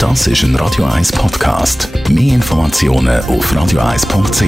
Das ist ein Radio 1 Podcast. Mehr Informationen auf radio1.ch.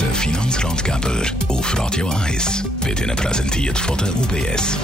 Der Finanzratgeber auf Radio 1 wird Ihnen präsentiert von der UBS.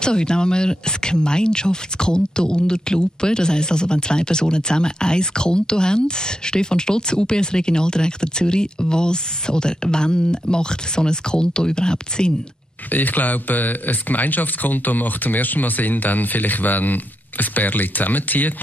So, heute nehmen wir das Gemeinschaftskonto unter die Lupe. Das heisst also, wenn zwei Personen zusammen ein Konto haben. Stefan Stotz, UBS Regionaldirektor Zürich, was oder wann macht so ein Konto überhaupt Sinn? Ich glaube, ein Gemeinschaftskonto macht zum ersten Mal Sinn, dann vielleicht, wenn ein Pärchen zusammenzieht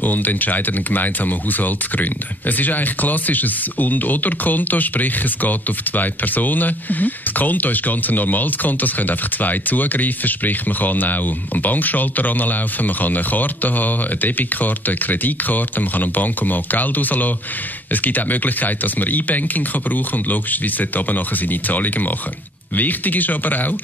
und entscheiden, einen gemeinsamen Haushalt zu gründen. Es ist eigentlich klassisch ein Und-Oder-Konto, sprich, es geht auf zwei Personen. Mhm. Das Konto ist ganz ein normales Konto, es können einfach zwei zugreifen, sprich, man kann auch am Bankschalter anlaufen, man kann eine Karte haben, eine Debitkarte, eine Kreditkarte, man kann am Bankomat Geld rauslassen. Es gibt auch die Möglichkeit, dass man E-Banking brauchen kann und logischerweise dort aber nachher seine Zahlungen machen. Wichtig ist aber auch,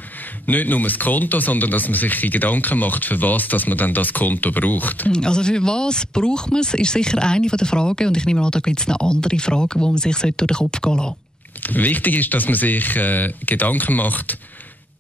nicht nur das Konto, sondern dass man sich Gedanken macht, für was dass man dann das Konto braucht. Also für was braucht man es, ist sicher eine der Fragen und ich nehme an, da gibt es noch andere Fragen, die man sich durch den Kopf gehen lassen Wichtig ist, dass man sich äh, Gedanken macht,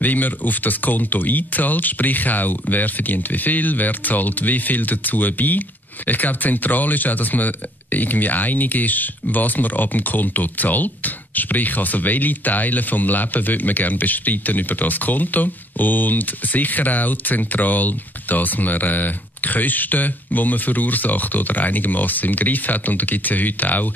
wie man auf das Konto einzahlt, sprich auch, wer verdient wie viel, wer zahlt wie viel dazu bei. Ich glaube, zentral ist auch, dass man irgendwie einig ist, was man ab dem Konto zahlt. Sprich, also welche Teile vom Leben würde man gerne bestreiten über das Konto. Und sicher auch zentral, dass man äh, die Kosten, die man verursacht oder einigermaßen im Griff hat. Und da gibt es ja heute auch,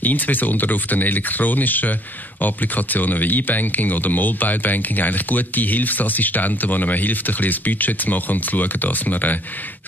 insbesondere auf den elektronischen Applikationen wie E-Banking oder Mobile Banking, eigentlich gute Hilfsassistenten, die einem hilft, ein bisschen Budget zu machen und zu schauen, dass man äh,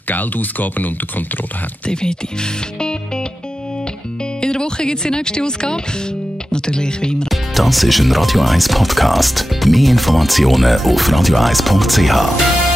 Geldausgaben unter Kontrolle hat. Definitiv. In der Woche gibt es die nächste Ausgabe. Natürlich wie immer. Das ist ein Radio 1 Podcast. Mehr Informationen auf radio1.ch.